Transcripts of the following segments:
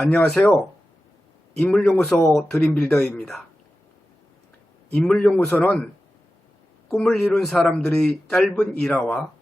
안녕하세요. 인물연구소 드림빌더입니다. 인물연구소는 꿈을 이룬 사람들의 짧은 일화와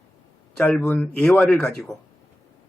짧은 예화를 가지고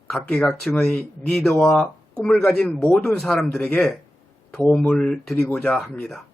각계각층의 리더와 꿈을 가진 모든 사람들에게 도움을 드리고자 합니다.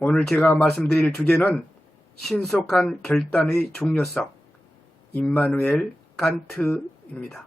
오늘 제가 말씀드릴 주제는 신속한 결단의 중요성, 임마누엘 칸트입니다.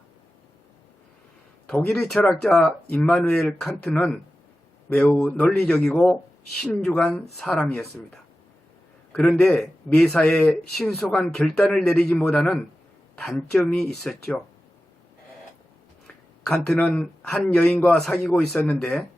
독일의 철학자 임마누엘 칸트는 매우 논리적이고 신중한 사람이었습니다. 그런데 매사에 신속한 결단을 내리지 못하는 단점이 있었죠. 칸트는 한 여인과 사귀고 있었는데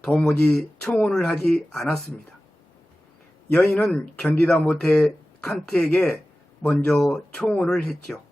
도무지 청혼을 하지 않았습니다. 여인은 견디다 못해 칸트에게 먼저 청혼을 했죠.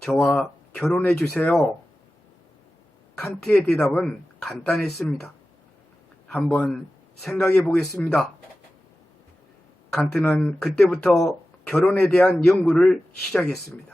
저와 결혼해 주세요. 칸트의 대답은 간단했습니다. 한번 생각해 보겠습니다. 칸트는 그때부터 결혼에 대한 연구를 시작했습니다.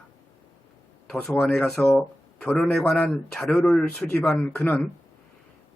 도서관에 가서 결혼에 관한 자료를 수집한 그는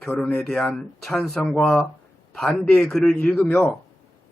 결혼에 대한 찬성과 반대의 글을 읽으며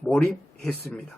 몰입했습니다.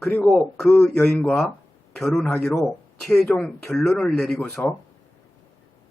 그리고 그 여인과 결혼하기로 최종 결론을 내리고서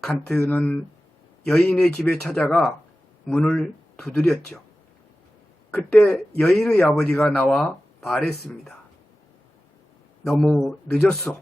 칸트는 여인의 집에 찾아가 문을 두드렸죠. 그때 여인의 아버지가 나와 말했습니다. 너무 늦었소.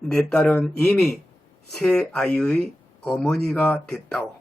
내 딸은 이미 새 아이의 어머니가 됐다오.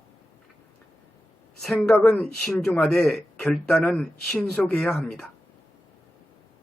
생각은 신중하되 결단은 신속해야 합니다.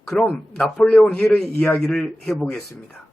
그럼 나폴레온 힐의 이야기를 해보겠습니다.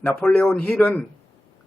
나폴레온 힐은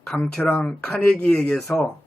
강철왕 카네기에게서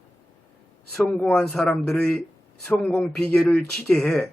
성공한 사람들의 성공 비결을 취재해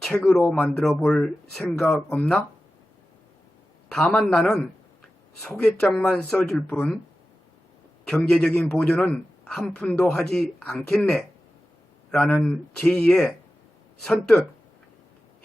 책으로 만들어 볼 생각 없나? 다만 나는 소개장만 써줄 뿐 경제적인 보조는 한 푼도 하지 않겠네. 라는 제의에 선뜻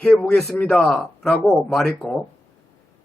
해보겠습니다. 라고 말했고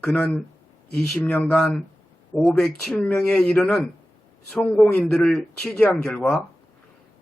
그는 20년간 507명에 이르는 성공인들을 취재한 결과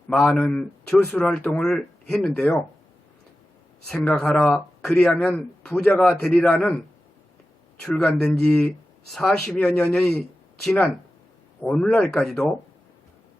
많은 저술 활동을 했는데요. 생각하라 그리하면 부자가 되리라는 출간된 지 40여 년이 지난 오늘날까지도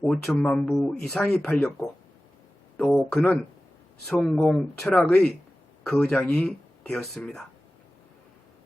5천만 부 이상이 팔렸고 또 그는 성공 철학의 거장이 되었습니다.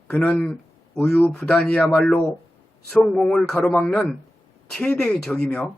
그는 우유부단이야말로 성공을 가로막는 최대의 적이며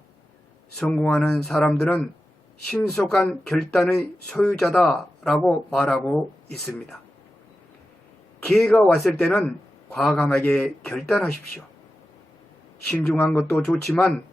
성공하는 사람들은 신속한 결단의 소유자다라고 말하고 있습니다. 기회가 왔을 때는 과감하게 결단하십시오. 신중한 것도 좋지만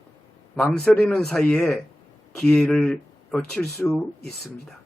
망설이는 사이에 기회를 놓칠 수 있습니다.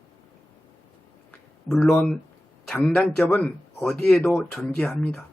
물론 장단점은 어디에도 존재합니다.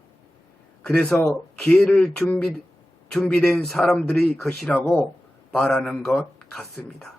그래서 기회를 준비, 준비된 사람들의 것이라고 말하는 것 같습니다.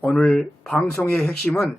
오늘 방송의 핵심은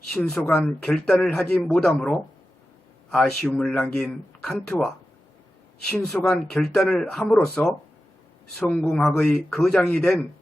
신속한 결단을 하지 못함으로 아쉬움을 남긴 칸트와 신속한 결단을 함으로써 성공학의 거장이 된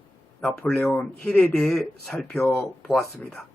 나폴레온 힐에 대해 살펴보았습니다.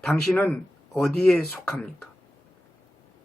당신은 어디에 속합니까?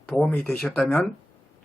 도움이 되셨다면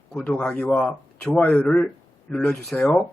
구독하기와 좋아요를 눌러주세요.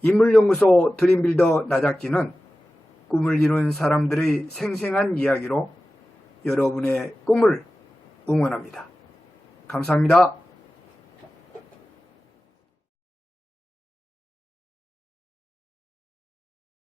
인물연구소 드림빌더 나작지는 꿈을 이룬 사람들의 생생한 이야기로 여러분의 꿈을 응원합니다. 감사합니다.